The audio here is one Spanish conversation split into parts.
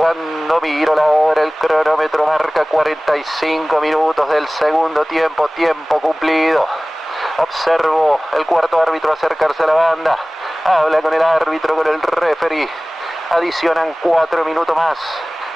Cuando miro la hora, el cronómetro marca 45 minutos del segundo tiempo, tiempo cumplido. Observo el cuarto árbitro acercarse a la banda. Habla con el árbitro, con el referee. Adicionan cuatro minutos más.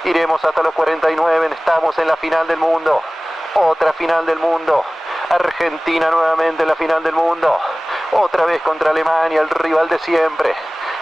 Iremos hasta los 49. Estamos en la final del mundo. Otra final del mundo. Argentina nuevamente en la final del mundo. Otra vez contra Alemania, el rival de siempre.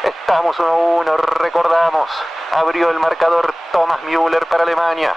Estamos 1-1, recordamos. Abrió el marcador Thomas Müller para Alemania.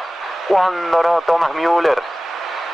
Cuando no, Thomas Müller.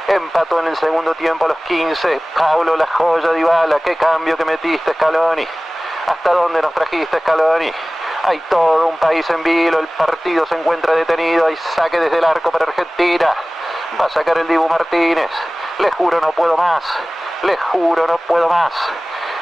Empató en el segundo tiempo a los 15. Paulo La Joya Dybala. Qué cambio que metiste, Scaloni. ¿Hasta dónde nos trajiste, Scaloni? Hay todo un país en vilo. El partido se encuentra detenido. Hay saque desde el arco para Argentina. Va a sacar el Dibu Martínez. Les juro no puedo más. Les juro no puedo más.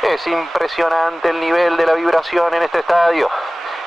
Es impresionante el nivel de la vibración en este estadio.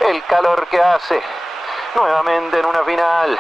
El calor que hace. Nuevamente en una final.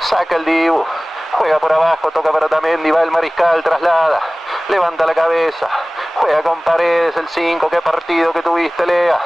Saca el Dibu. Juega por abajo, toca para Tamendi, va el mariscal, traslada. Levanta la cabeza. Juega con Paredes el 5. Qué partido que tuviste, Lea.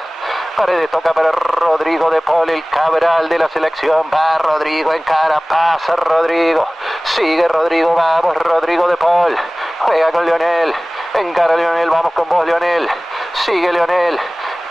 Paredes toca para Rodrigo de Paul, el cabral de la selección. Va Rodrigo en cara, pasa Rodrigo. Sigue Rodrigo, vamos Rodrigo de Paul. Juega con Leonel. Encara Leonel, vamos con vos Leonel. Sigue Leonel.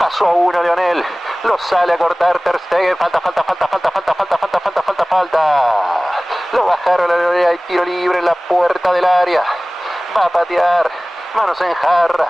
Pasó a uno Leonel. Lo sale a cortar Ter Stegen. Falta, falta, falta, falta, falta, falta, falta, falta, falta, falta. Lo bajaron a Leonel. Hay tiro libre en la puerta del área. Va a patear. Manos en jarra.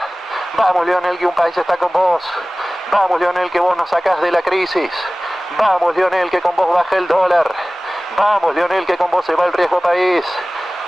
Vamos Leonel, que un país está con vos. Vamos Leonel, que vos nos sacás de la crisis. Vamos Leonel, que con vos baja el dólar. Vamos Leonel, que con vos se va el riesgo país.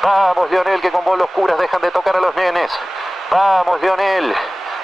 Vamos Leonel, que con vos los curas dejan de tocar a los nenes. Vamos Leonel.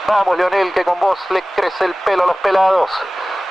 Vamos Leonel, que con vos le crece el pelo a los pelados.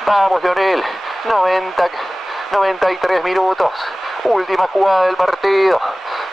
Vamos Leonel. 90, 93 minutos. Última jugada del partido.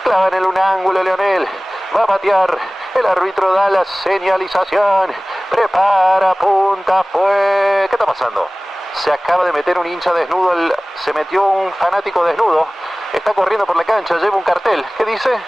Clava en el un ángulo Leonel. Va a patear. El árbitro da la señalización. Prepara, punta, fue. ¿Qué está pasando? Se acaba de meter un hincha desnudo. Se metió un fanático desnudo. Está corriendo por la cancha. Lleva un cartel. ¿Qué dice?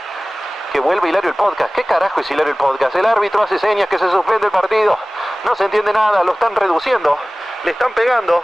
Que vuelve Hilario el podcast. ¿Qué carajo es Hilario el podcast? El árbitro hace señas que se suspende el partido. No se entiende nada. Lo están reduciendo. Le están pegando.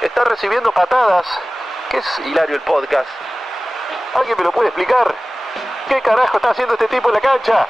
Está recibiendo patadas. ¿Qué es Hilario el podcast? ¿Alguien me lo puede explicar? ¿Qué carajo está haciendo este tipo en la cancha?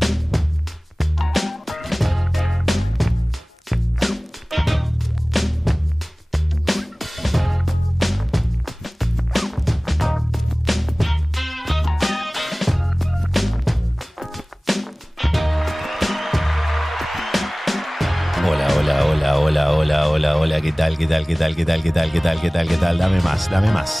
¿Qué tal, qué tal, qué tal, qué tal, qué tal, qué tal, qué tal? Dame más, dame más.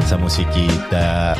Esa musiquita.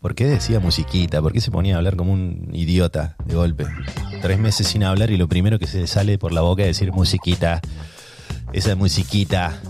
¿Por qué decía musiquita? ¿Por qué se ponía a hablar como un idiota de golpe? Tres meses sin hablar y lo primero que se le sale por la boca es decir musiquita. Esa musiquita.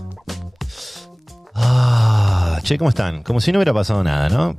Ah, che, ¿cómo están? Como si no hubiera pasado nada, ¿no?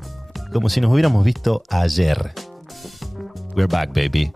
Como si nos hubiéramos visto ayer. We're back, baby.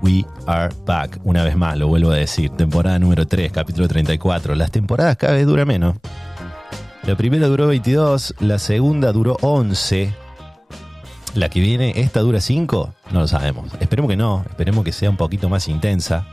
We are back. Una vez más, lo vuelvo a decir. Temporada número 3, capítulo 34. Las temporadas cada vez duran menos. La primera duró 22, la segunda duró 11. La que viene, esta dura 5, no lo sabemos. Esperemos que no, esperemos que sea un poquito más intensa.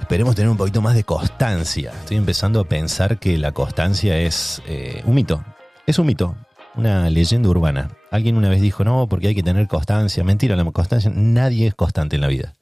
Esperemos tener un poquito más de constancia. Estoy empezando a pensar que la constancia es eh, un mito. Es un mito, una leyenda urbana. Alguien una vez dijo, no, porque hay que tener constancia. Mentira, la constancia, nadie es constante en la vida.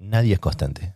Nadie es constante.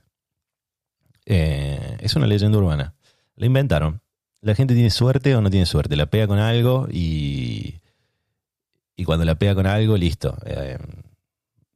Eh, es una leyenda urbana. La inventaron. La gente tiene suerte o no tiene suerte. La pega con algo y. Y cuando la pega con algo, listo. Eh,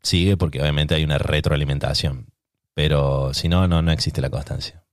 sigue porque obviamente hay una retroalimentación. Pero si no, no, no existe la constancia.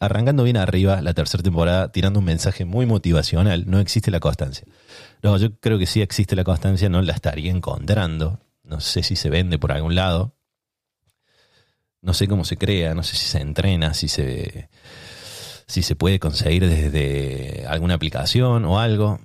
Arrancando bien arriba la tercera temporada, tirando un mensaje muy motivacional, no existe la constancia. No, yo creo que sí existe la constancia, no la estaría encontrando. No sé si se vende por algún lado. No sé cómo se crea, no sé si se entrena, si se, si se puede conseguir desde alguna aplicación o algo.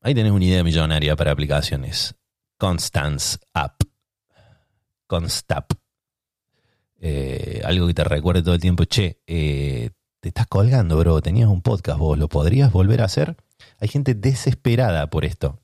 Ahí tenés una idea millonaria para aplicaciones. Constance App. Constap. Eh, algo que te recuerde todo el tiempo, che, eh, te estás colgando, bro, tenías un podcast vos, ¿lo podrías volver a hacer? Hay gente desesperada por esto.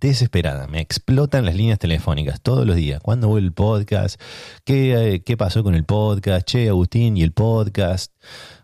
Desesperada. Me explotan las líneas telefónicas todos los días. ¿Cuándo vuelve el podcast? ¿Qué, eh, ¿Qué, pasó con el podcast? Che, Agustín, ¿y el podcast?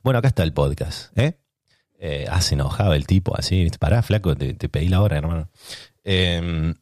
Bueno, acá está el podcast. ¿eh? eh hace enojado el tipo así. Pará, flaco, te, pedí la hora, hermano. Eh,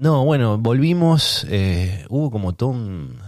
no, bueno, volvimos. Eh, hubo como todo un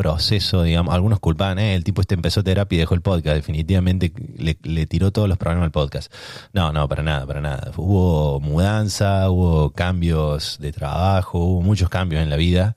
proceso, digamos. Algunos culpaban, eh, el tipo este empezó terapia y dejó el podcast. Definitivamente le, tiró todos los problemas al podcast. No, no, para nada, para nada. Hubo mudanza, hubo cambios de trabajo, hubo muchos cambios en la vida.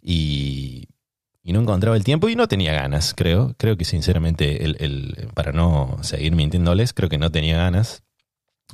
Y, y no encontraba el tiempo y no tenía ganas, creo. Creo que sinceramente, el, el, para no seguir mintiéndoles, creo que no tenía ganas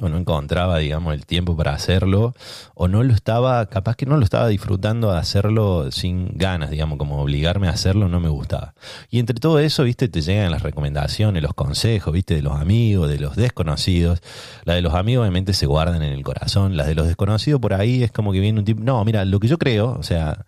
o no encontraba, digamos, el tiempo para hacerlo, o no lo estaba, capaz que no lo estaba disfrutando de hacerlo sin ganas, digamos, como obligarme a hacerlo no me gustaba. Y entre todo eso, viste, te llegan las recomendaciones, los consejos, viste, de los amigos, de los desconocidos. La de los amigos obviamente se guardan en el corazón, las de los desconocidos por ahí es como que viene un tipo, no, mira, lo que yo creo, o sea,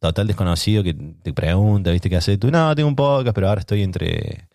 total desconocido que te pregunta, viste, ¿qué haces tú? No, tengo un podcast, pero ahora estoy entre,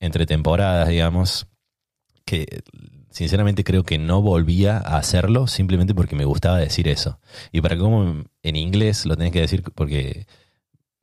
entre temporadas, digamos, que sinceramente creo que no volvía a hacerlo simplemente porque me gustaba decir eso. Y para cómo en inglés lo tenés que decir porque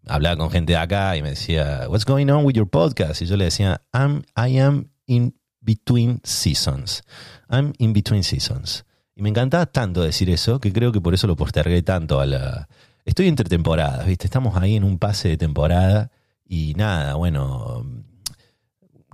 hablaba con gente de acá y me decía, What's going on with your podcast? Y yo le decía, I'm, I am in between seasons. I'm in between seasons. Y me encantaba tanto decir eso que creo que por eso lo postergué tanto a la... Estoy entre temporadas, ¿viste? Estamos ahí en un pase de temporada y nada, bueno,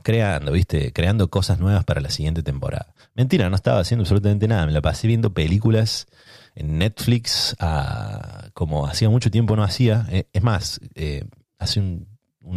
creando, ¿viste? Creando cosas nuevas para la siguiente temporada. Mentira, no estaba haciendo absolutamente nada. Me la pasé viendo películas en Netflix ah, como hacía mucho tiempo no hacía. Eh, es más, eh, hace un,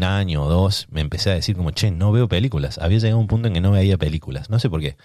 año o dos me empecé a decir como, che, no veo películas. Había llegado a un punto en que no veía películas. No sé por qué.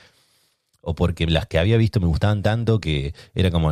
O porque las que había visto me gustaban tanto que era como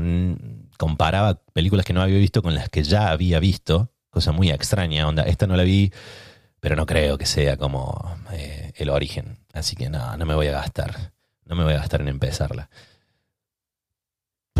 comparaba películas que no había visto con las que ya había visto. Cosa muy extraña, onda, esta no la vi pero no creo que sea como eh, el origen. Así que no, no me voy a gastar. No me voy a gastar en empezarla.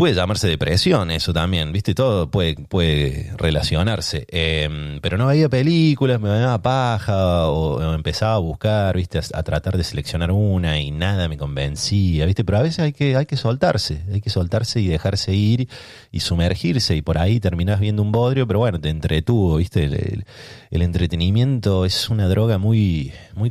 Puede llamarse depresión, eso también, ¿viste? Todo puede, puede relacionarse. Em, pero no veía películas, me daba paja o, empezaba a buscar, ¿viste? A, tratar de seleccionar una y nada me convencía, ¿viste? Pero a veces hay que, hay que soltarse, hay que soltarse y dejarse ir y sumergirse y por ahí terminás viendo un bodrio, pero bueno, te entretuvo, ¿viste? El, el entretenimiento es una droga muy, muy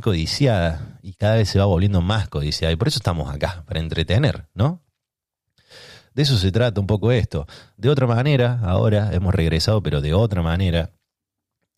codiciada y cada vez se va volviendo más codiciada y por eso estamos acá, para entretener, ¿no? De eso se trata un poco esto. De otra manera, ahora hemos regresado, pero de otra manera.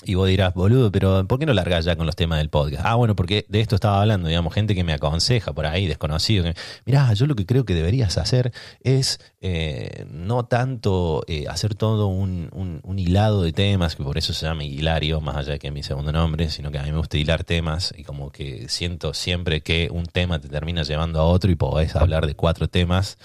Y vos dirás, boludo, pero ¿por qué no largas ya con los temas del podcast? Ah, bueno, porque de esto estaba hablando, digamos, gente que me aconseja por ahí, desconocido. Que, Mirá, yo lo que creo que deberías hacer es eh, no tanto eh, hacer todo un, un, hilado de temas, que por eso se llama hilario, más allá de que mi segundo nombre, sino que a mí me gusta hilar temas y como que siento siempre que un tema te termina llevando a otro y podés hablar de cuatro temas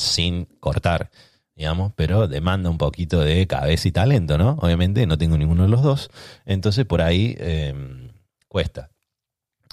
sin cortar, digamos, pero demanda un poquito de cabeza y talento, ¿no? Obviamente no tengo ninguno de los dos, entonces por ahí em, cuesta.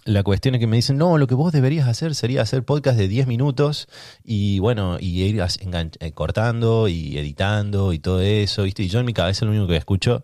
La cuestión es que me dicen, no, lo que vos deberías hacer sería hacer podcast de 10 minutos y bueno, y ir eh, cortando y editando y todo eso, ¿viste? Y yo en mi cabeza lo único que escucho,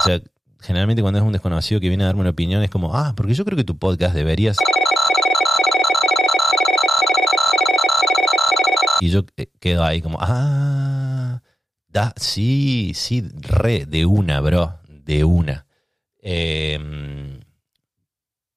o sea, generalmente cuando es un desconocido que viene a darme una opinión es como, ah, porque yo creo que tu podcast deberías Y yo eh, quedo ahí como, ah, da, sí, sí, re, de una, bro, de una. Em,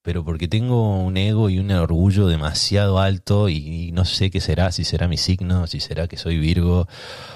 pero porque tengo un ego y un orgullo demasiado alto y, no sé qué será, si será mi signo, si será que soy Virgo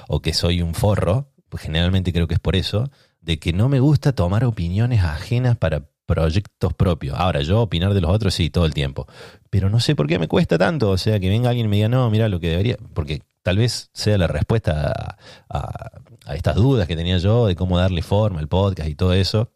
o que soy un forro, pues generalmente creo que es por eso, de que no me gusta tomar opiniones ajenas para proyectos propios. Ahora, yo opinar de los otros sí, todo el tiempo. Pero no sé por qué me cuesta tanto. O sea, que venga alguien y me diga, no, mira lo que debería. Porque tal vez sea la respuesta a, estas dudas que tenía yo de cómo darle forma al podcast y todo eso.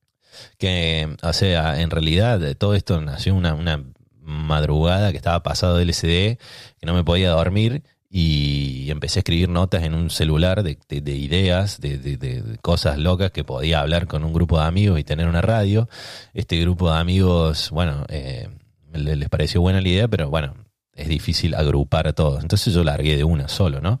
Que, o sea, en realidad todo esto nació una, una madrugada que estaba pasado LCD, que no me podía dormir y empecé a escribir notas en un celular de, ideas, de, cosas locas que podía hablar con un grupo de amigos y tener una radio. Este grupo de amigos, bueno, eh, les pareció buena la idea, pero bueno, es difícil agrupar a todos. Entonces yo largué de una solo, ¿no?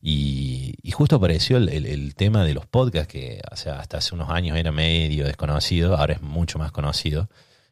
Y, justo apareció el, tema de los podcasts, que hasta hace unos años era medio desconocido, ahora es mucho más conocido.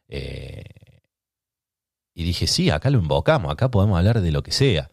Eh, y dije, sí, acá lo invocamos, acá podemos hablar de lo que sea.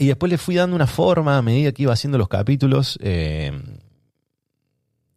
Y después le fui dando una forma a medida que iba haciendo los capítulos. Eh,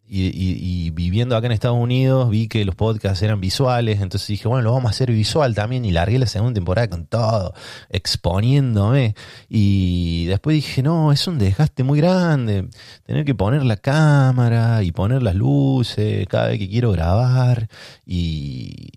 y, viviendo acá en Estados Unidos vi que los podcasts eran visuales, entonces dije, bueno, lo vamos a hacer visual también y largué la segunda temporada con todo, exponiéndome. Y después dije, no, es un desgaste muy grande, tener que poner la cámara y poner las luces cada vez que quiero grabar. Y,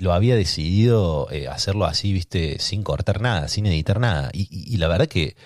lo había decidido eh, hacerlo así, viste, sin cortar nada, sin editar nada. y la verdad que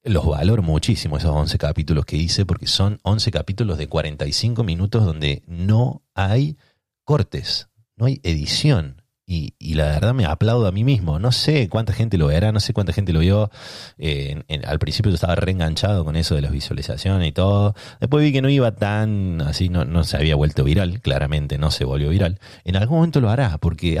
los valoro muchísimo esos 11 capítulos que hice porque son 11 capítulos de 45 minutos donde no hay cortes, no hay edición. Y, la verdad me aplaudo a mí mismo. No sé cuánta gente lo verá, no sé cuánta gente lo vio. Eh, al principio yo estaba reenganchado con eso de las visualizaciones y todo. Después vi que no iba tan así, no, no se había vuelto viral, claramente no se volvió viral. En algún momento lo hará, porque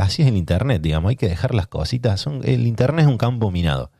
así es el Internet, digamos, hay que dejar las cositas. El Internet es un campo minado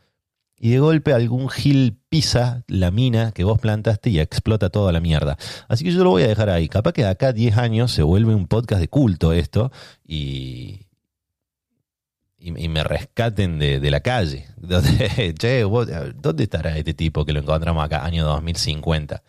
y de golpe algún gil pisa la mina que vos plantaste y explota toda la mierda. Así que yo lo voy a dejar ahí. Capaz que de acá a 10 años se vuelve un podcast de culto esto y, y, me rescaten de, la calle. che, ¿dónde estará este tipo que lo encontramos acá, año 2050?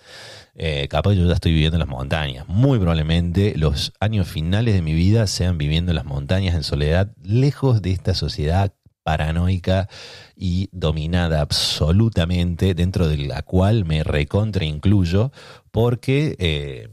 Eh, capaz yo ya estoy viviendo en las montañas. Muy probablemente los años finales de mi vida sean viviendo en las montañas en soledad, lejos de esta sociedad paranoica y dominada absolutamente, dentro de la cual me recontra incluyo, porque eh,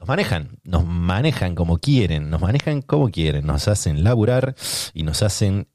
nos manejan, nos manejan como quieren, nos manejan como quieren, nos hacen laburar y nos hacen,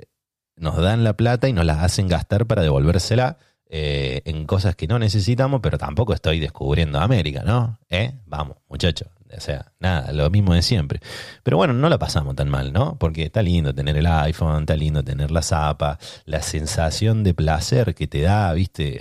nos dan la plata y nos la hacen gastar para devolvérsela. Eh, en cosas que no necesitamos, pero tampoco estoy descubriendo América, ¿no? ¿Eh? Vamos, muchachos, o sea, nada, lo mismo de siempre. Pero bueno, no la pasamos tan mal, ¿no? Porque está lindo tener el iPhone, está lindo tener la zapa, la sensación de placer que te da, viste,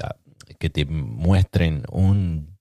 que te muestren un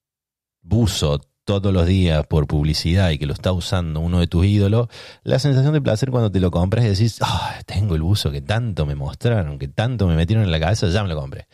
buzo todos los días por publicidad y que lo está usando uno de tus ídolos, la sensación de placer cuando te lo compras y decís, ah, tengo el buzo que tanto me mostraron, que tanto me metieron en la cabeza, ya me lo compré.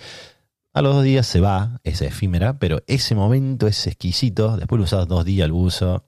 A los dos días se va, es efímera, pero ese momento es exquisito. Después lo usas dos días el buzo,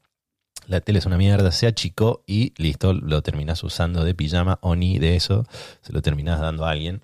la tele es una mierda, se achicó y listo, lo terminas usando de pijama o ni de eso, se lo terminas dando a alguien.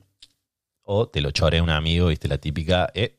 O te lo chore a un amigo, viste, la típica. Eh.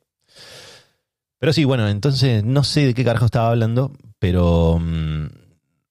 Pero sí, bueno, entonces no sé de qué carajo estaba hablando, pero mm,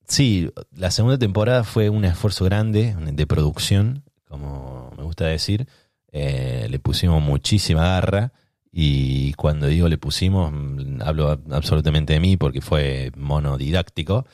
sí, la segunda temporada fue un esfuerzo grande de producción, como me gusta decir. Eh, le pusimos muchísima garra. Y cuando digo le pusimos, mm, hablo absolutamente de mí porque fue monodidáctico,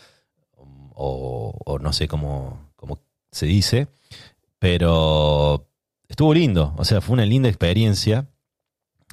o, o no sé cómo, cómo se dice, pero estuvo lindo, o sea, fue una linda experiencia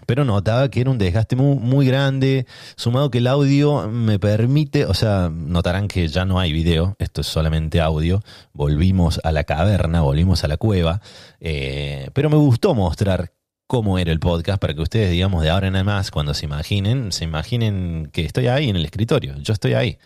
pero notaba que era un desgaste muy, muy, grande, sumado que el audio me permite, o sea, notarán que ya no hay video, esto es solamente audio, volvimos a la caverna, volvimos a la cueva, eh, pero me gustó mostrar cómo era el podcast para que ustedes, digamos, de ahora en más, cuando se imaginen, se imaginen que estoy ahí en el escritorio, yo estoy ahí.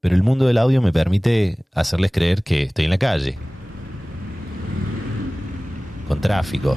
Pero el mundo del audio me permite hacerles creer que estoy en la calle. Con tráfico.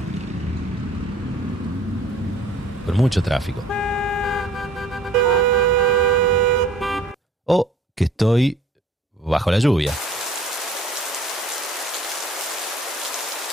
Con mucho tráfico. O que estoy bajo la lluvia.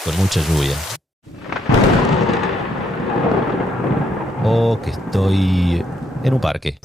Con mucha lluvia. o que estoy en un parque,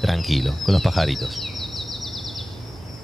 tranquilo, con los pajaritos.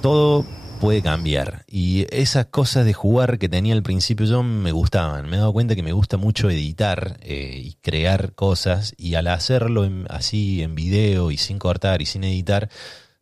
Todo puede cambiar. Y esas cosas de jugar que tenía al principio yo me gustaban. Me he dado cuenta que me gusta mucho editar eh, y crear cosas. Y al hacerlo así en video y sin cortar y sin editar,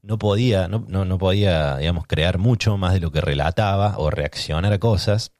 no podía, no, no, no podía, digamos, crear mucho más de lo que relataba o reaccionar a cosas.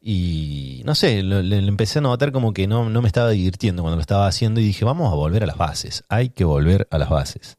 Y no sé, le, empecé a notar como que no, no me estaba divirtiendo cuando lo estaba haciendo y dije, vamos a volver a las bases, hay que volver a las bases.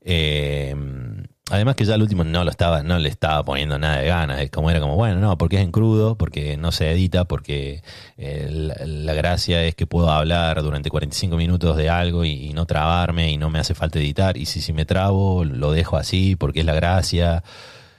Em, Además que ya al último no lo estaba, no le estaba poniendo nada de ganas, como era como, bueno, no, porque es en crudo, porque no se edita, porque eh, la, gracia es que puedo hablar durante 45 minutos de algo y, no trabarme y no me hace falta editar, y si, si me trabo, lo dejo así porque es la gracia,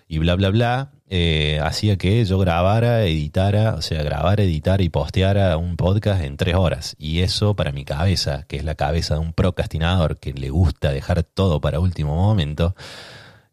y bla, bla, bla, eh, hacía que yo grabara, editara, o sea, grabara, editara y posteara un podcast en tres horas. Y eso para mi cabeza, que es la cabeza de un procrastinador que le gusta dejar todo para último momento,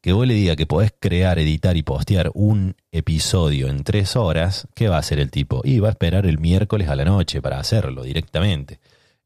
que vos le diga que podés crear, editar y postear un episodio en tres horas, ¿qué va a hacer el tipo? Y va a esperar el miércoles a la noche para hacerlo directamente,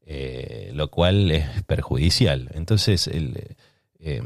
eh, lo cual es perjudicial. Entonces, el, eh,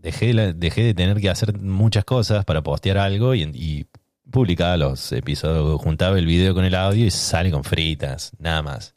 dejé, dejé de tener que hacer muchas cosas para postear algo y, y publicaba los episodios, juntaba el video con el audio y sale con fritas, nada más.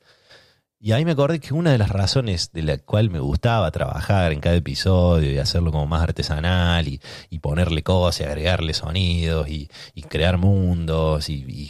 Y ahí me acordé que una de las razones de la cual me gustaba trabajar en cada episodio y hacerlo como más artesanal y, ponerle cosas y agregarle sonidos y, crear mundos y,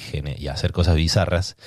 hacer cosas bizarras,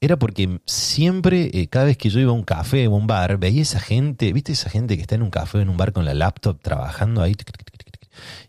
era porque siempre, eh, cada vez que yo iba a un café o un bar, veía esa gente, ¿viste esa gente que está en un café o en un bar con la laptop trabajando ahí?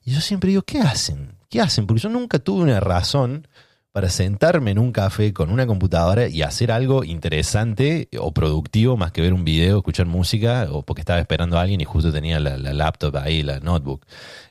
Y yo siempre digo, ¿qué hacen? ¿Qué hacen? Porque yo nunca tuve una razón para sentarme en un café con una computadora y hacer algo interesante o productivo más que ver un video, escuchar música o porque estaba esperando a alguien y justo tenía la, laptop ahí, la notebook.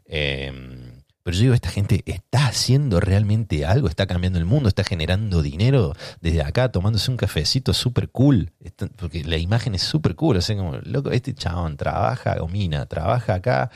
Em, pero yo digo, esta gente está haciendo realmente algo, está cambiando el mundo, está generando dinero desde acá, tomándose un cafecito súper cool, porque la imagen es súper cool, o sea, como, loco, este chabón trabaja, o mina, trabaja acá,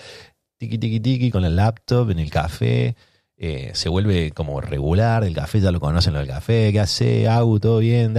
tiki tiki tiki con la laptop en el café, eh, se vuelve como regular, el café ya lo conocen lo del café, ¿qué hace? Hago todo bien,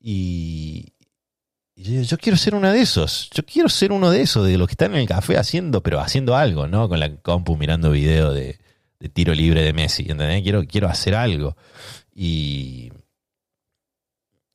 Y, yo, quiero ser uno de esos, yo quiero ser uno de esos, de los que están en el café haciendo, pero haciendo algo, ¿no? Con la compu mirando video de, tiro libre de Messi, ¿entendés? Quiero, quiero hacer algo. Y,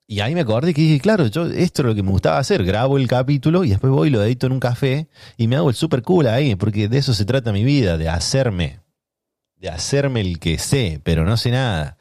y ahí me acordé que dije, claro, yo esto es lo que me gustaba hacer, grabo el capítulo y después voy y lo edito en un café y me hago el super cool ahí, porque de eso se trata mi vida, de hacerme, de hacerme el que sé, pero no sé nada.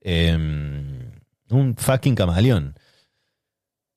Em, un fucking camaleón.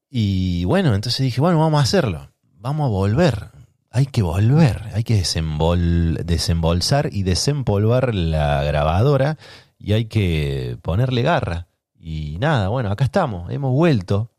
Y bueno, entonces dije, bueno, vamos a hacerlo. Vamos a volver. Hay que volver. Hay que desembolsar y desempolvar la grabadora y hay que ponerle garra. Y nada, bueno, acá estamos. Hemos vuelto.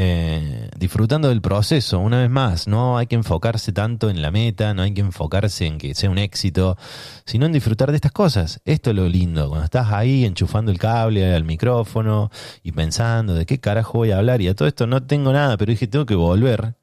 Eh, disfrutando del proceso, una vez más, no hay que enfocarse tanto en la meta, no hay que enfocarse en que sea un éxito, sino en disfrutar de estas cosas. Esto es lo lindo, cuando estás ahí enchufando el cable al micrófono y pensando de qué carajo voy a hablar y a todo esto no tengo nada, pero dije, tengo que volver.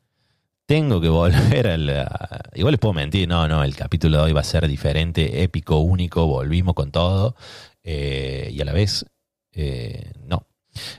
Tengo que volver al... Igual les puedo mentir, no, no, el capítulo de hoy va a ser diferente, épico, único, volvimos con todo eh, y a la vez eh, no.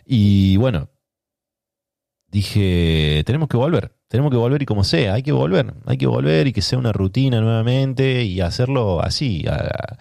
Y bueno, dije, tenemos que volver, tenemos que volver y como sea, hay que volver, hay que volver y que sea una rutina nuevamente y hacerlo así, a,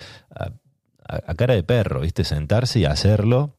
cara de perro, ¿viste? Sentarse y hacerlo,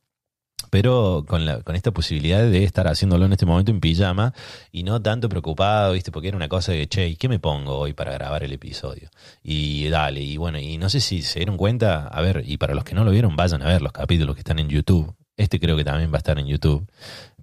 pero con, la, con esta posibilidad de estar haciéndolo en este momento en pijama y no tanto preocupado, ¿viste? Porque era una cosa de, che, ¿y qué me pongo hoy para grabar el episodio? Y dale, y bueno, y no sé si se dieron cuenta, a ver, y para los que no lo vieron, vayan a ver los capítulos que están en YouTube. Este creo que también va a estar en YouTube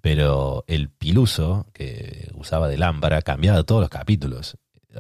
pero el piluso que usaba de lámpara cambiaba todos los capítulos.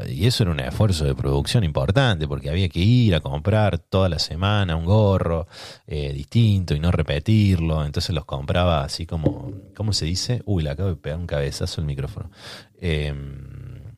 Y eso era un esfuerzo de producción importante, porque había que ir a comprar toda la semana un gorro eh, distinto y no repetirlo. Entonces los compraba así como, ¿cómo se dice? Uy, le acabo de pegar un cabezazo al micrófono. Em,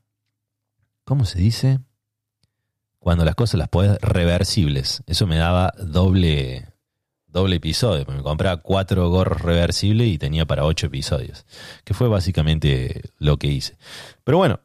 ¿Cómo se dice? Cuando las cosas las puedes reversibles. Eso me daba doble, doble episodio. Me compraba cuatro gorros reversibles y tenía para ocho episodios. Que fue básicamente lo que hice. Pero bueno,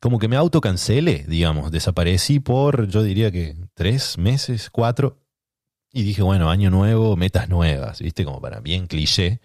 como que me autocancelé, digamos. Desaparecí por, yo diría que tres meses, cuatro. Y dije, bueno, año nuevo, metas nuevas, ¿viste? Como para bien cliché.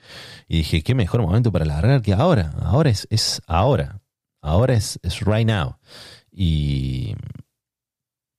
Y dije, qué mejor momento para largar que ahora. Ahora es, es ahora. Ahora es, es right now. Y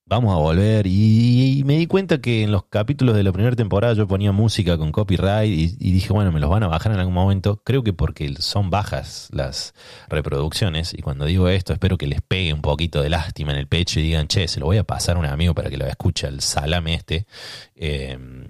vamos a volver. Y, me di cuenta que en los capítulos de la primera temporada yo ponía música con copyright y, dije, bueno, me los van a bajar en algún momento. Creo que porque son bajas las reproducciones. Y cuando digo esto, espero que les pegue un poquito de lástima en el pecho y digan, che, se lo voy a pasar a un amigo para que lo escuche el salame este. Em,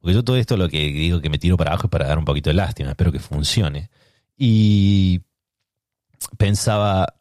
porque yo todo esto lo que digo que me tiro para abajo es para dar un poquito de lástima. Espero que funcione. Y pensaba,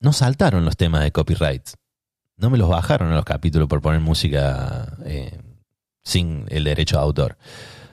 no saltaron los temas de copyright. No me los bajaron a los capítulos por poner música eh, sin el derecho de autor.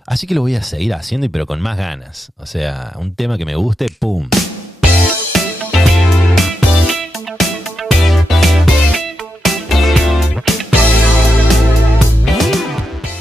Así que lo voy a seguir haciendo, pero con más ganas. O sea, un tema que me guste, ¡pum!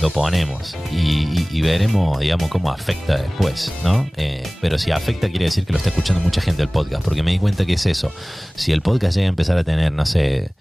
lo ponemos y, veremos, digamos, cómo afecta después, ¿no? Eh, pero si afecta quiere decir que lo está escuchando mucha gente el podcast, porque me di cuenta que es eso. Si el podcast llega a empezar a tener, no sé,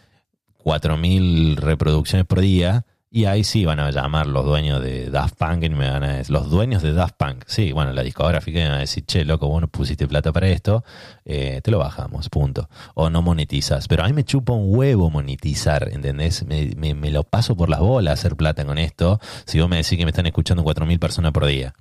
4.000 reproducciones por día, y ahí sí van a llamar los dueños de Daft Punk y me van a decir, los dueños de Daft Punk, sí, bueno, la discográfica me van a decir, che, loco, vos pusiste plata para esto, eh, te lo bajamos, punto. O no monetizas. Pero a mí me chupa un huevo monetizar, ¿entendés? Me, me, me lo paso por las bolas hacer plata con esto, si vos me decís que me están escuchando 4.000 personas por día.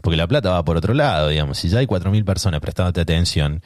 Porque la plata va por otro lado, digamos. Si ya hay 4.000 personas prestándote atención,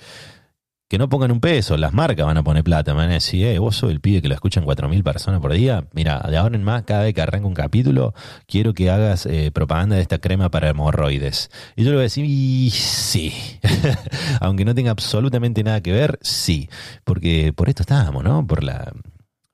que no pongan un peso, las marcas van a poner plata, van a decir, eh, vos sos el pibe que lo escuchan 4.000 personas por día, mira, de ahora en más, cada vez que arranca un capítulo, quiero que hagas eh, propaganda de esta crema para hemorroides. Y yo le voy a decir, y sí, aunque no tenga absolutamente nada que ver, sí, porque por esto estábamos, ¿no? Por la,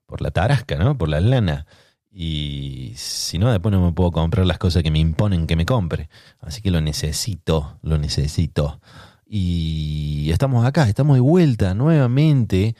por la tarasca, ¿no? Por la lana. Y si no, después no me puedo comprar las cosas que me imponen que me compre. Así que lo necesito, lo necesito. Y estamos acá, estamos de vuelta nuevamente.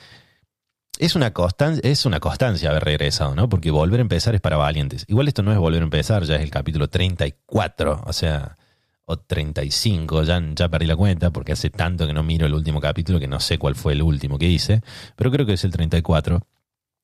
Es una, constancia, es una constancia haber regresado, ¿no? Porque volver a empezar es para valientes. Igual esto no es volver a empezar, ya es el capítulo 34, o sea, o 35, ya, ya perdí la cuenta porque hace tanto que no miro el último capítulo que no sé cuál fue el último que hice, pero creo que es el 34.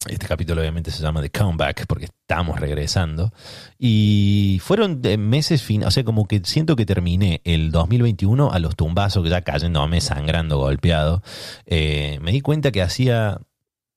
Este capítulo obviamente se llama The Comeback porque estamos regresando. Y fueron meses fin, o sea, como que siento que terminé el 2021 a los tumbazos, ya cayéndome, sangrando, golpeado. Eh, me di cuenta que hacía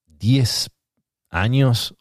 10 años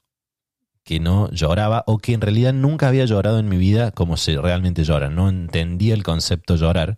que no lloraba o que en realidad nunca había llorado en mi vida como se realmente llora. No entendía el concepto llorar.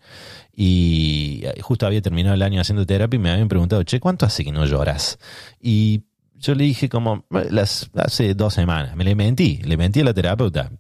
Y justo había terminado el año haciendo terapia y me habían preguntado, che, ¿cuánto hace que no lloras? Y yo le dije como las, hace dos semanas, me le mentí, le mentí a la terapeuta,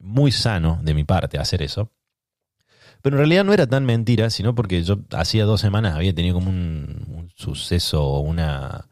muy sano de mi parte hacer eso. Pero en realidad no era tan mentira, sino porque yo hacía dos semanas había tenido como un, suceso, una,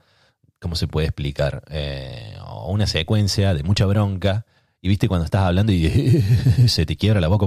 ¿cómo se puede explicar? Eh, una secuencia de mucha bronca viste cuando estás hablando y se te quiebra la boca,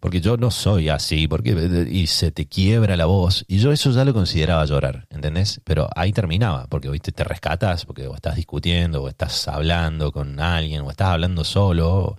porque yo no soy así, porque y se te quiebra la voz. Y yo eso ya lo consideraba llorar, ¿entendés? Pero ahí terminaba, porque viste, te rescatas, porque o estás discutiendo, o estás hablando con alguien, o estás hablando solo,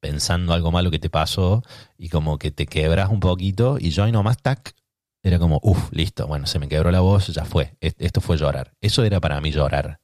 pensando algo malo que te pasó, y como que te quebras un poquito, y yo ahí nomás, tac, era como, uff, listo, bueno, se me quebró la voz, ya fue. Esto fue llorar. Eso era para mí llorar.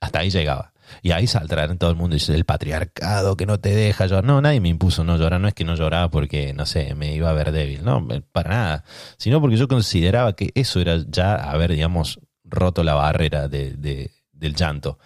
Hasta ahí llegaba. Y ahí en todo el mundo y dice, el patriarcado que no te deja llorar. No, nadie me impuso no llorar. No es que no lloraba porque, no sé, me iba a ver débil. No, para nada. Sino porque yo consideraba que eso era ya haber, digamos, roto la barrera de, del llanto.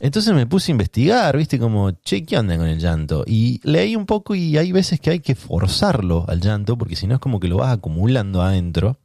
Entonces me puse a investigar, viste, como, che, ¿qué onda con el llanto? Y leí un poco y hay veces que hay que forzarlo al llanto, porque si no es como que lo vas acumulando adentro.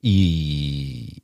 Y,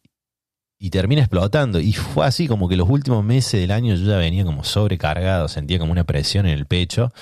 y termina explotando. Y fue así como que los últimos meses del año yo ya venía como sobrecargado, sentía como una presión en el pecho.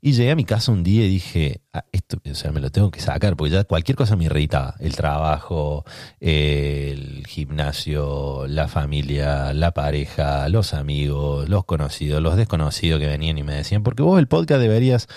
Y llegué a mi casa un día y dije, ah, esto, o sea, me lo tengo que sacar, porque ya cualquier cosa me irritaba. El trabajo, el gimnasio, la familia, la pareja, los amigos, los conocidos, los desconocidos que venían y me decían, porque vos el podcast deberías...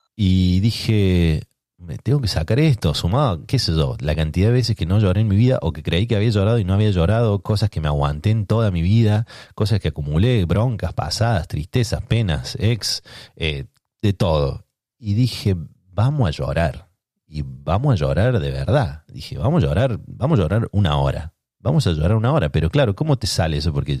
Y dije, me tengo que sacar esto, sumado, qué sé yo, la cantidad de veces que no lloré en mi vida o que creí que había llorado y no había llorado, cosas que me aguanté en toda mi vida, cosas que acumulé, broncas pasadas, tristezas, penas, ex, eh, de todo. Y dije, vamos a llorar. Y vamos a llorar de verdad. Dije, vamos a llorar, vamos a llorar una hora. Vamos a llorar una hora, pero claro, ¿cómo te sale eso? Porque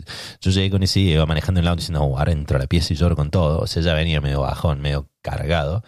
yo llegué con ese iba manejando el auto diciendo, oh, ahora entro a la pieza y lloro con todo. O sea, ya venía medio bajón, medio cargado.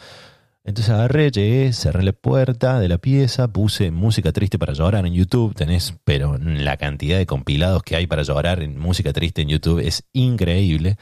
Entonces agarré, llegué, cerré la puerta de la pieza, puse música triste para llorar en YouTube. Tenés, pero la cantidad de compilados que hay para llorar en música triste en YouTube es increíble.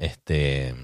Este,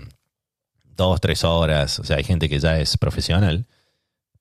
dos, tres horas, o sea, hay gente que ya es profesional.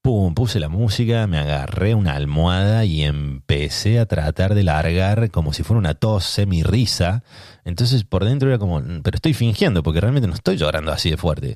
Pum, puse la música, me agarré una almohada y empecé a tratar de largar como si fuera una tos semi risa. Entonces por dentro era como, pero estoy fingiendo porque realmente no estoy llorando así de fuerte.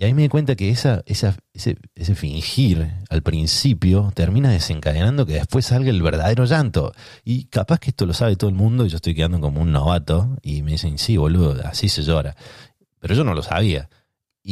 Y ahí me di cuenta que esa, esa, ese, ese fingir al principio termina desencadenando que después salga el verdadero llanto. Y capaz que esto lo sabe todo el mundo y yo estoy quedando como un novato y me dicen, sí, boludo, así se llora. Pero yo no lo sabía.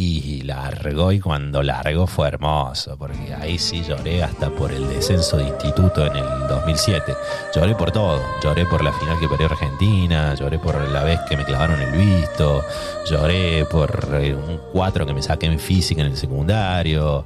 Y largó y cuando largó fue hermoso, porque ahí sí lloré hasta por el descenso de instituto en el 2007. Lloré por todo, lloré por la final que perdió Argentina, lloré por la vez que me clavaron el visto, lloré por eh, un 4 que me saqué en física en el secundario,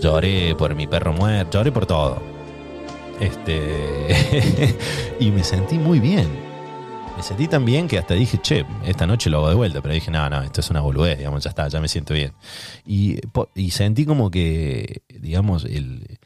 lloré por mi perro muerto, lloré por todo. Este y me sentí muy bien me sentí tan bien que hasta dije, che, esta noche lo hago de vuelta, pero dije, no, no, esto es una boludez, digamos, ya está, ya me siento bien. Y, sentí como que, digamos, el,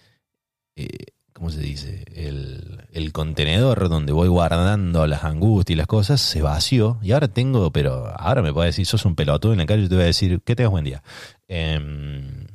eh, ¿cómo se dice? El, contenedor donde voy guardando las angustias y las cosas se vació y ahora tengo, pero ahora me puede decir, sos un pelotudo en la calle y te voy a decir, que tengas buen día. Em,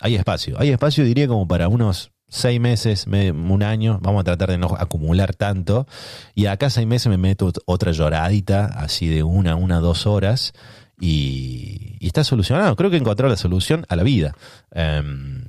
hay espacio, hay espacio diría como para unos seis meses, un año, vamos a tratar de no acumular tanto. Y acá seis meses me meto otra lloradita, así de una, una, dos horas. Y, está solucionado. Creo que encontró la solución a la vida. Em,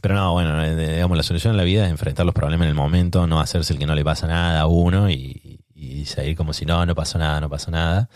pero no, bueno, eh, digamos, la solución a la vida es enfrentar los problemas en el momento, no hacerse el que no le pasa nada a uno y, y seguir como si no, no pasó nada, no pasó nada.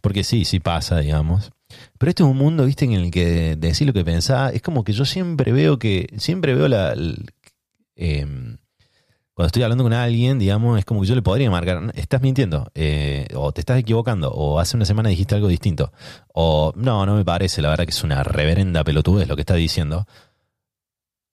Porque sí, sí pasa, digamos. Pero este es un mundo, viste, en el que decir lo que pensaba, es como que yo siempre veo que, siempre veo la... Em, cuando estoy hablando con alguien, digamos, es como que yo le podría marcar, estás mintiendo, eh, o te estás equivocando, o hace una semana dijiste algo distinto, o no, no me parece, la verdad que es una reverenda pelotudez lo que está diciendo.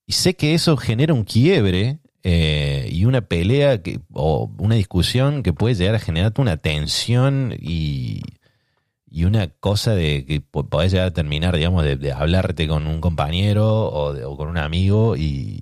Y sé que eso genera un quiebre eh, y una pelea o una discusión que puede llegar a generar una tensión y y una cosa de que podés llegar a terminar, digamos, de, hablarte con un compañero o, con un amigo y,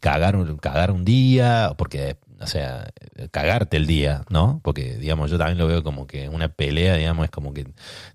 cagar, cagar un día, porque, o sea, cagarte el día, ¿no? Porque, digamos, yo también lo veo como que una pelea, digamos, es como que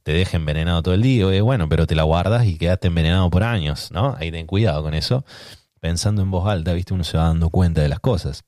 te deja envenenado todo el día, y bueno, pero te la guardas y quedaste envenenado por años, ¿no? Ahí ten cuidado con eso. Pensando en voz alta, viste, uno se va dando cuenta de las cosas.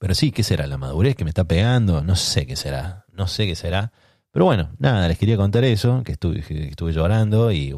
Pero sí, ¿qué será? ¿La madurez que me está pegando? No sé qué será. No sé qué será pero bueno, nada, les quería contar eso, que estuve, estuve llorando y,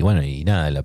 bueno, y nada, la...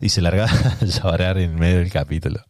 y se largaba a llorar en medio del capítulo.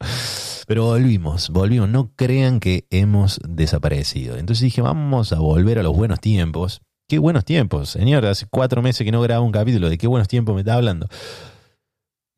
Pero volvimos, volvimos. No crean que hemos desaparecido. Entonces dije, vamos a volver a los buenos tiempos. Qué buenos tiempos, señor. Hace cuatro meses que no grabo un capítulo. ¿De qué buenos tiempos me está hablando?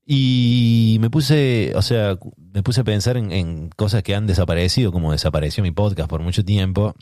Y me puse, o sea, me puse a pensar en, en, cosas que han desaparecido, como desapareció mi podcast por mucho tiempo.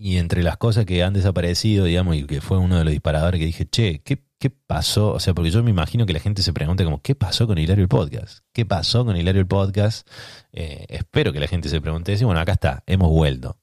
Y entre las cosas que han desaparecido, digamos, y que fue uno de los disparadores que dije, che, ¿qué, qué pasó? O sea, porque yo me imagino que la gente se pregunta como, ¿qué pasó con Hilario el Podcast? ¿Qué pasó con Hilario el Podcast? Eh, espero que la gente se pregunte eso. Bueno, acá está, hemos vuelto.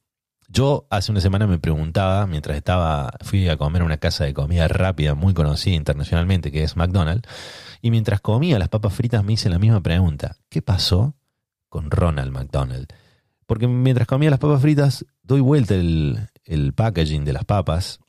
Yo hace una semana me preguntaba, mientras estaba, fui a comer a una casa de comida rápida muy conocida internacionalmente, que es McDonald's, y mientras comía las papas fritas me hice la misma pregunta, ¿qué pasó con Ronald McDonald? Porque mientras comía las papas fritas, doy vuelta el, packaging de las papas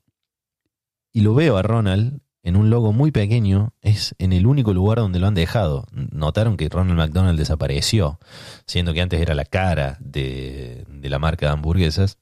y lo veo a Ronald en un logo muy pequeño, es en el único lugar donde lo han dejado. Notaron que Ronald McDonald desapareció, siendo que antes era la cara de, la marca de hamburguesas.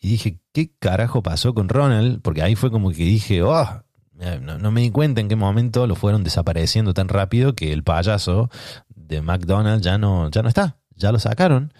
Y dije, ¿qué carajo pasó con Ronald? Porque ahí fue como que dije, oh, no, no, me di cuenta en qué momento lo fueron desapareciendo tan rápido que el payaso de McDonald's ya no, ya no está ya lo sacaron.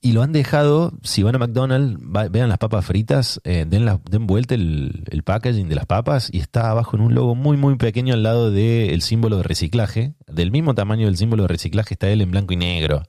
Y lo han dejado, si van a McDonald's, vean las papas fritas, eh, den, vuelta el, el, packaging de las papas y está abajo en un logo muy muy pequeño al lado del símbolo de reciclaje. Del mismo tamaño del símbolo de reciclaje está él en blanco y negro.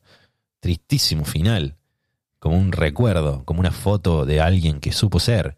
Tristísimo final. Como un recuerdo, como una foto de alguien que supo ser.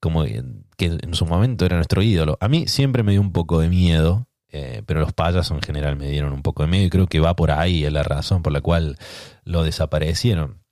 Como que en su momento era nuestro ídolo. A mí siempre me dio un poco de miedo eh, pero los payasos en general me dieron un poco de miedo y creo que va por ahí la razón por la cual lo desaparecieron.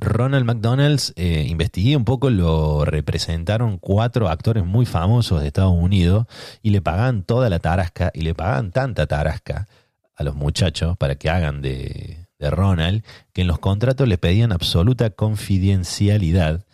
Ronald McDonald's, eh, investigué un poco, lo representaron cuatro actores muy famosos de Estados Unidos y le pagaban toda la tarasca y le pagaban tanta tarasca a los muchachos para que hagan de, de Ronald que en los contratos le pedían absoluta confidencialidad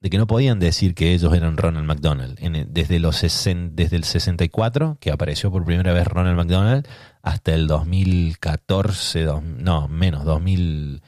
de que no podían decir que ellos eran Ronald McDonald. desde, los desde el 64, que apareció por primera vez Ronald McDonald, hasta el 2014, no, menos, 2000,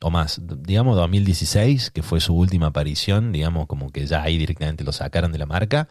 o más, digamos 2016, que fue su última aparición, digamos como que ya ahí directamente lo sacaron de la marca.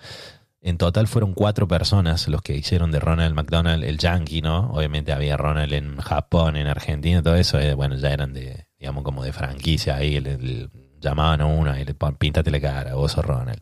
En total fueron cuatro personas los que hicieron de Ronald McDonald el Yankee, ¿no? Obviamente había Ronald en Japón, en Argentina, todo eso, eh, bueno, ya eran de, digamos, como de franquicia ahí, el, llamaban a uno y le píntate la cara, vos sos Ronald.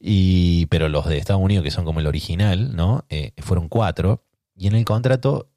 Y, pero los de Estados Unidos, que son como el original, ¿no? Eh, fueron cuatro, y en el contrato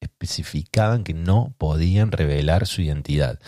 especificaban que no podían revelar su identidad.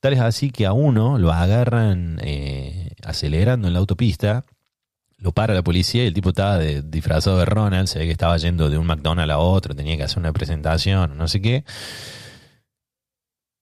Tal es así que a uno lo agarran eh, acelerando en la autopista, lo para la policía y el tipo estaba disfrazado de Ronald, se ve que estaba yendo de un McDonald's a otro, tenía que hacer una presentación, no sé qué.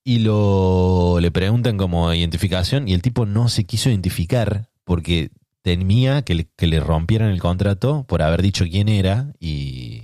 Y lo, le preguntan como identificación y el tipo no se quiso identificar porque temía que le, que le rompieran el contrato por haber dicho quién era y,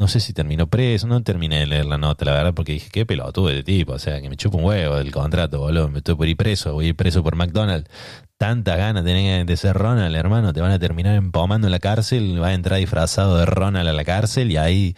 no sé si terminó preso, no terminé de leer la nota, la verdad, porque dije, qué pelotudo de tipo, o sea, que me chupa un huevo del contrato, boludo, me estoy por ir preso, voy a ir preso por McDonald's. Tanta gana tenés de ser Ronald, hermano, te van a terminar empomando en la cárcel, va a entrar disfrazado de Ronald a la cárcel y ahí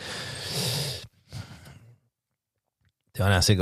te van a hacer...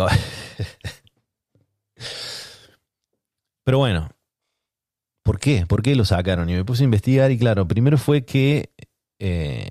Pero bueno, ¿por qué? ¿Por qué lo sacaron? Y me puse a investigar y claro, primero fue que... Eh,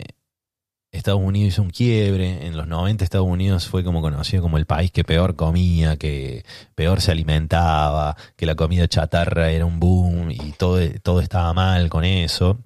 Estados Unidos hizo un quiebre, en los 90 Estados Unidos fue como conocido como el país que peor comía, que peor se alimentaba, que la comida chatarra era un boom y todo, todo estaba mal con eso.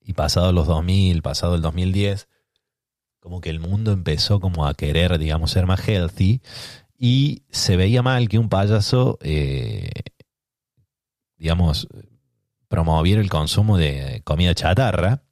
Y pasado los 2000, pasado el 2010, como que el mundo empezó como a querer, digamos, ser más healthy y se veía mal que un payaso, eh, digamos, promoviera el consumo de comida chatarra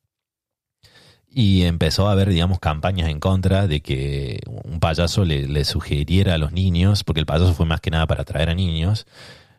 y empezó a haber, digamos, campañas en contra de que un payaso le, sugiriera a los niños, porque el payaso fue más que nada para atraer a niños,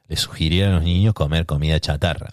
le sugiriera a los niños comer comida chatarra.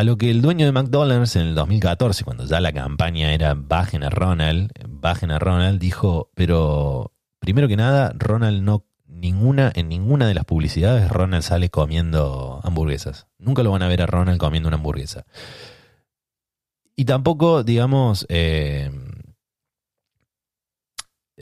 A lo que el dueño de McDonald's en el 2014, cuando ya la campaña era bajen a Ronald, bajen a Ronald, dijo, pero primero que nada, Ronald no ninguna en ninguna de las publicidades Ronald sale comiendo hamburguesas. Nunca lo van a ver a Ronald comiendo una hamburguesa. Y tampoco, digamos, eh,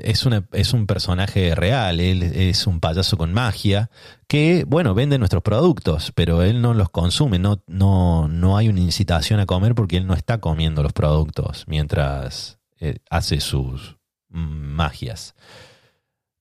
es, una, es un personaje real, él es un payaso con magia que, bueno, vende nuestros productos, pero él no los consume, no, no, no hay una incitación a comer porque él no está comiendo los productos mientras eh, hace sus magias.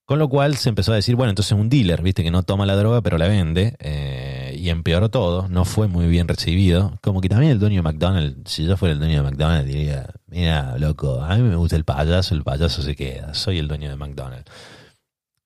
Con lo cual se empezó a decir, bueno, entonces un dealer, viste, que no toma la droga pero la vende, eh, y empeoró todo, no fue muy bien recibido. Como que también el dueño de McDonald's, si yo fuera el dueño de McDonald's, diría, mira, loco, a mí me gusta el payaso, el payaso se queda, soy el dueño de McDonald's.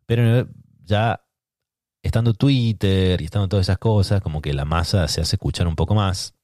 Pero ya estando Twitter y estando todas esas cosas, como que la masa se hace escuchar un poco más.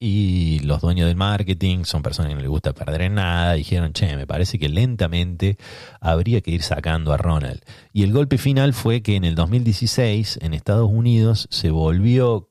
Y los dueños del marketing son personas que no les gusta perder en nada. Dijeron, che, me parece que lentamente habría que ir sacando a Ronald. Y el golpe final fue que en el 2016 en Estados Unidos se volvió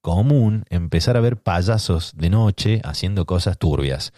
común empezar a ver payasos de noche haciendo cosas turbias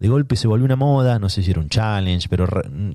de golpe se volvió una moda, no sé si era un challenge, pero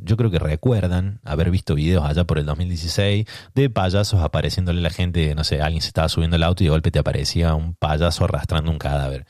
yo creo que recuerdan haber visto videos allá por el 2016 de payasos apareciéndole a la gente, no sé, alguien se estaba subiendo al auto y de golpe te aparecía un payaso arrastrando un cadáver.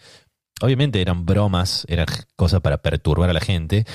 Obviamente eran bromas, eran cosas para perturbar a la gente,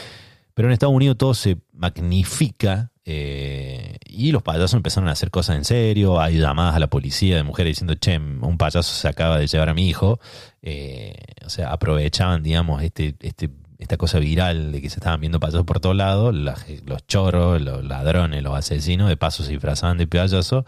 pero en Estados Unidos todo se magnifica eh, y los payasos empezaron a hacer cosas en serio. Hay llamadas a la policía de mujeres diciendo, che, un payaso se acaba de llevar a mi hijo. Eh, o sea, aprovechaban, digamos, este, este esta cosa viral de que se estaban viendo payasos por todos lados, los choros, los ladrones, los asesinos, de paso se disfrazaban de payaso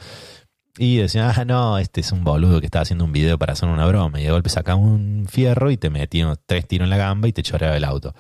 y decían, ah, no, este es un boludo que está haciendo un video para hacer una broma. Y de golpe sacaba un fierro y te metían tres tiros en la gamba y te choreaba el auto.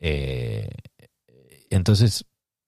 Eh, entonces,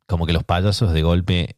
como que los payasos de golpe,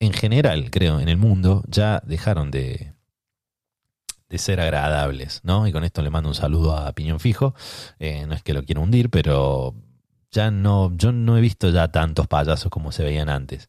en general, creo, en el mundo, ya dejaron de, de ser agradables, ¿no? Y con esto le mando un saludo a Piñón Fijo. Eh, no es que lo quiera hundir, pero ya no, yo no he visto ya tantos payasos como se veían antes.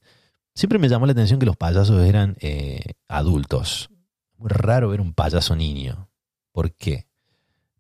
Siempre me llamó la atención que los payasos eran eh, adultos. Muy raro ver un payaso niño. ¿Por qué?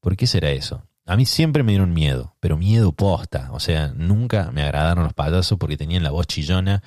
¿Por qué será eso? A mí siempre me dieron miedo, pero miedo posta. O sea, nunca me agradaron los payasos porque tenían la voz chillona,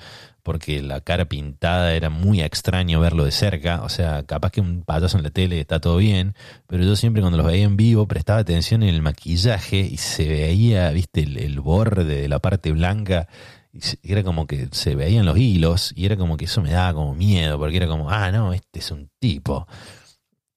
porque la cara pintada era muy extraño verlo de cerca. O sea, capaz que un payaso en la tele está todo bien, pero yo siempre cuando los veía en vivo prestaba atención en el maquillaje y se veía, viste, el, borde de la parte blanca y era como que se veían los hilos y era como que eso me daba como miedo, porque era como, ah, no, este es un tipo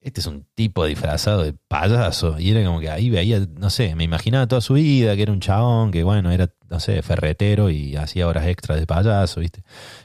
este es un tipo disfrazado de payaso. Y era como que ahí veía, no sé, me imaginaba toda su vida, que era un chabón, que bueno, era, no sé, ferretero y hacía horas extras de payaso, ¿viste?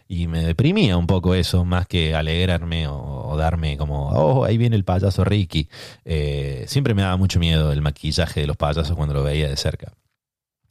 Y me deprimía un poco eso, más que alegrarme o, darme como, oh, ahí viene el payaso Ricky. Eh, siempre me daba mucho miedo el maquillaje de los payasos cuando lo veía de cerca.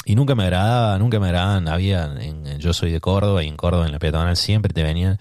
Y nunca me agradaba, nunca me agradaban. Había, en, yo soy de Córdoba y en Córdoba en la peatonal siempre te venían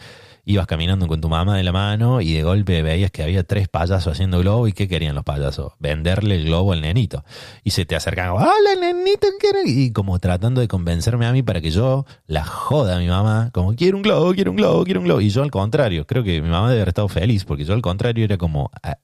ibas caminando con tu mamá de la mano y de golpe veías que había tres payasos haciendo globo y ¿qué querían los payasos? Venderle el globo al nenito. Y se te acercaban, hola nenito, y como tratando de convencerme a mí para que yo la joda a mi mamá, como quiero un globo, quiero un globo, quiero un globo. Y yo al contrario, creo que mi mamá debe haber estado feliz porque yo al contrario era como... Ah,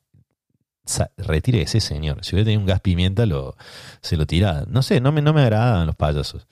retire ese señor. Si hubiera tenido un gas pimienta, lo, se lo tiraba. No sé, no me, no me agradaban los payasos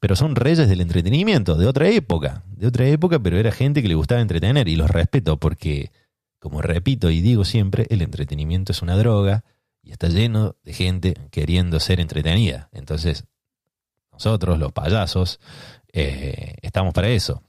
pero son reyes del entretenimiento, de otra época, de otra época, pero era gente que le gustaba entretener y los respeto porque, como repito y digo siempre, el entretenimiento es una droga y está lleno de gente queriendo ser entretenida. Entonces, nosotros, los payasos, eh, estamos para eso.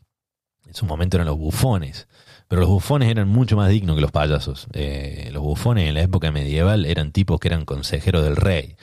En su momento eran los bufones, pero los bufones eran mucho más dignos que los payasos. Eh, los bufones en la época medieval eran tipos que eran consejeros del rey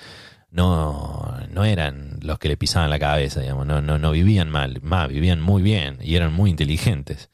no, no eran los que le pisaban la cabeza, digamos, no, no, no vivían mal, más, vivían muy bien y eran muy inteligentes.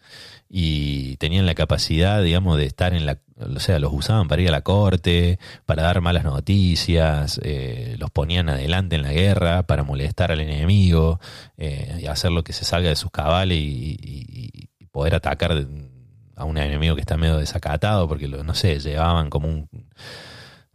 Y tenían la capacidad, digamos, de estar en la, o sea, los usaban para ir a la corte, para dar malas noticias, eh, los ponían adelante en la guerra para molestar al enemigo eh, y hacer lo que se salga de sus cabales y, poder atacar a un enemigo que está medio desacatado porque, lo, no sé, llevaban como un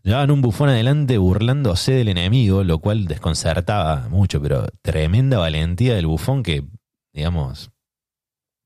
Llevaban un bufón adelante burlándose del enemigo, lo cual desconcertaba mucho, pero tremenda valentía del bufón que, digamos,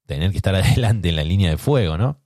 tener que estar adelante en la línea de fuego, ¿no?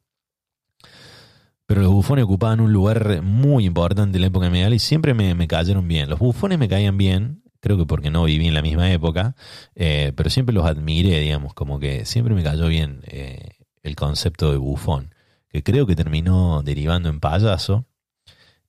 Pero los bufones ocupaban un lugar muy importante en la época medieval y siempre me, cayeron bien. Los bufones me caían bien, creo que porque no viví en la misma época, eh, pero siempre los admiré, digamos, como que siempre me cayó bien eh, el concepto de bufón, que creo que terminó derivando en payaso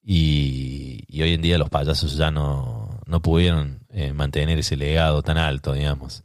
y, hoy en día los payasos ya no, no pudieron eh, mantener ese legado tan alto, digamos.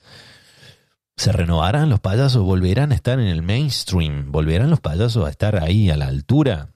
¿Se renovarán los payasos? ¿Volverán a estar en el mainstream? ¿Volverán los payasos a estar ahí a la altura?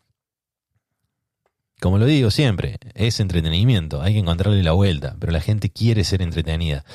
Como lo digo siempre, es entretenimiento, hay que encontrarle la vuelta, pero la gente quiere ser entretenida,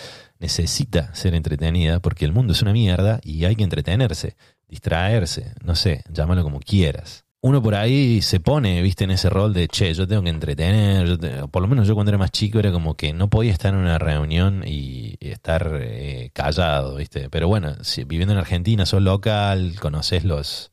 necesita ser entretenida porque el mundo es una mierda y hay que entretenerse, distraerse, no sé, llámalo como quieras uno por ahí se pone, viste, en ese rol de, che, yo tengo que entretener, por lo menos yo cuando era más chico era como que no podía estar en una reunión y, estar eh, callado, viste. Pero bueno, si, viviendo en Argentina, sos local, conoces los,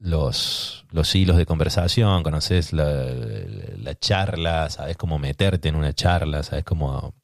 los, los hilos de conversación, conoces la, la, charla, sabes cómo meterte en una charla, sabes cómo,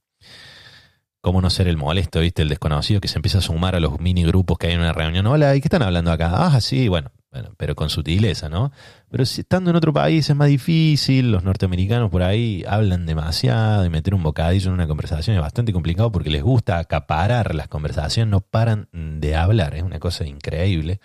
cómo no ser el molesto, viste, el desconocido que se empieza a sumar a los mini grupos que hay en una reunión. Hola, ¿y qué están hablando acá? Ah, sí, bueno, bueno, pero con sutileza, ¿no? Pero si estando en otro país es más difícil, los norteamericanos por ahí hablan demasiado y meter un bocadillo en una conversación es bastante complicado porque les gusta acaparar las conversaciones, no paran de hablar, es una cosa increíble.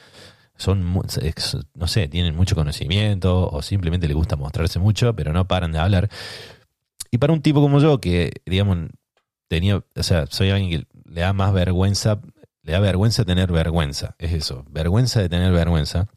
Son, no sé, tienen mucho conocimiento o simplemente les gusta mostrarse mucho, pero no paran de hablar. Y para un tipo como yo, que, digamos, tenía, o sea, soy alguien que le da más vergüenza le da vergüenza tener vergüenza, es eso, vergüenza de tener vergüenza.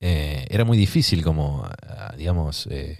Eh, era muy difícil como, ah, digamos, eh,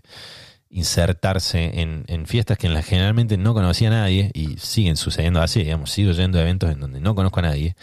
insertarse en, fiestas que en las generalmente no conocía a nadie y siguen sucediendo así, digamos, sigo yendo a eventos en donde no conozco a nadie.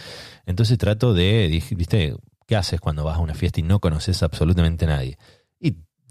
Entonces trato de, viste, ¿qué haces cuando vas a una fiesta y no conoces absolutamente a nadie?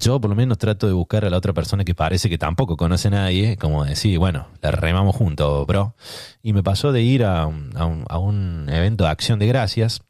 Yo por lo menos trato de buscar a la otra persona que parece que tampoco conoce a nadie, como decir, bueno, la remamos juntos, bro. Y me pasó de ir a un, a un, evento de acción de gracias.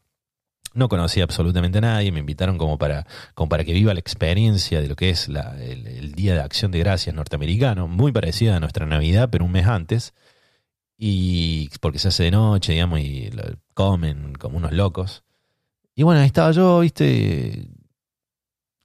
No conocía absolutamente a nadie, me invitaron como para, como para que viva la experiencia de lo que es la, el, Día de Acción de Gracias norteamericano, muy parecida a nuestra Navidad, pero un mes antes. Y porque se hace de noche, digamos, y comen como unos locos. Y bueno, ahí estaba yo, viste,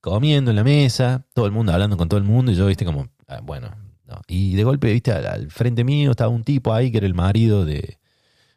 comiendo en la mesa, todo el mundo hablando con todo el mundo, y yo, viste, como, ah, bueno, no. Y de golpe, viste, al, frente mío estaba un tipo ahí que era el marido de,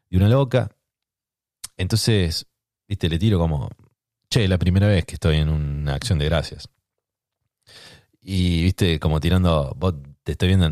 de una loca. Entonces, viste, le tiro como, che, la primera vez que estoy en una acción de gracias. Y, viste, como tirando, vos te estoy viendo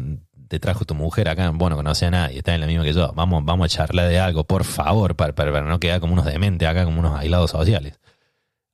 te trajo tu mujer acá, bueno, conoce a nadie, está en la misma que yo, vamos, vamos a charlar de algo, por favor, para, para, no quedar como unos dementes acá, como unos aislados sociales.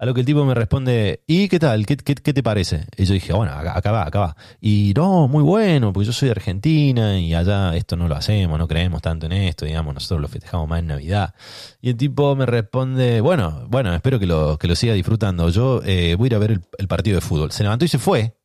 A lo que el tipo me responde, ¿y qué tal? ¿Qué, qué, te parece? Y yo dije, bueno, acá, va, acá va. Y no, muy bueno, porque yo soy de Argentina y allá esto no lo hacemos, no creemos tanto en esto, digamos, nosotros lo festejamos más en Navidad. Y el tipo me responde, bueno, bueno, espero que lo, que lo siga disfrutando. Yo eh, voy a ir a ver el, el partido de fútbol. Se levantó y se fue.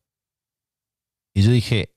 Y yo dije,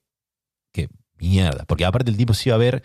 qué mierda, porque aparte el tipo se iba a ver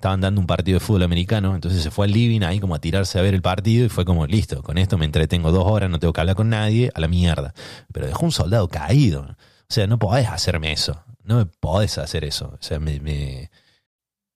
estaban dando un partido de fútbol americano, entonces se fue al living ahí como a tirarse a ver el partido y fue como, listo, con esto me entretengo dos horas, no tengo que hablar con nadie, a la mierda. Pero dejó un soldado caído. O sea, no podés hacerme eso, no me podés hacer eso. O sea, me...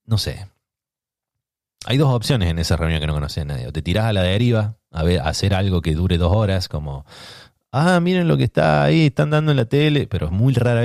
no sé. Hay dos opciones en esa reunión que no conoces a nadie. O te tirás a la deriva a, ver, a hacer algo que dure dos horas, como ah, miren lo que está ahí, están dando en la tele, pero es muy rara,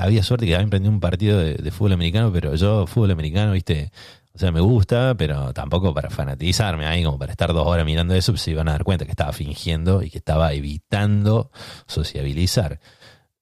había suerte que había emprendido un partido de, de, fútbol americano, pero yo fútbol americano, viste, o sea, me gusta, pero tampoco para fanatizarme ahí, como para estar dos horas mirando eso, pues se iban a dar cuenta que estaba fingiendo y que estaba evitando sociabilizar.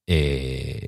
Eh,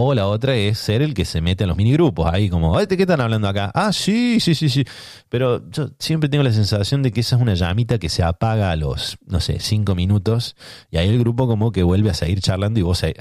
o la otra es ser el que se mete en los minigrupos, ahí como, ¿de qué están hablando acá? Ah, sí, sí, sí, sí. Pero yo siempre tengo la sensación de que esa es una llamita que se apaga a los, no sé, cinco minutos y ahí el grupo como que vuelve a seguir charlando y vos eh,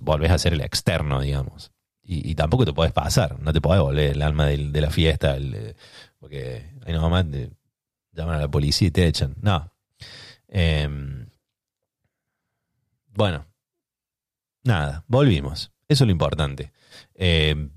volvés a ser el externo, digamos. Y, tampoco te podés pasar, no te podés volver el alma de, la fiesta, eh, porque ahí nomás te llaman a la policía y te echan. No. Em, bueno, nada, volvimos. Eso es lo importante. Em,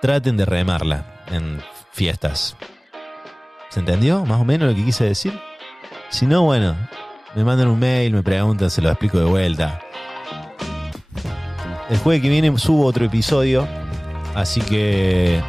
traten de remarla en fiestas. ¿Se entendió más o menos lo que quise decir? Si no, bueno, me mandan un mail, me preguntan, se lo explico de vuelta. El jueves que viene subo otro episodio, así que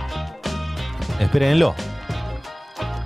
espérenlo.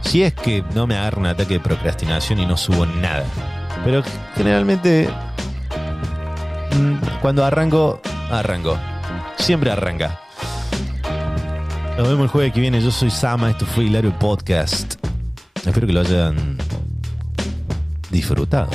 Si es que no me agarra un ataque de procrastinación y no subo nada. Pero generalmente cuando arranco, arranco. Siempre arranca. Nos vemos el jueves que viene. Yo soy Sama. Esto fue Hilario Podcast. Espero que lo hayan disfrutado.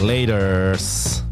Laters.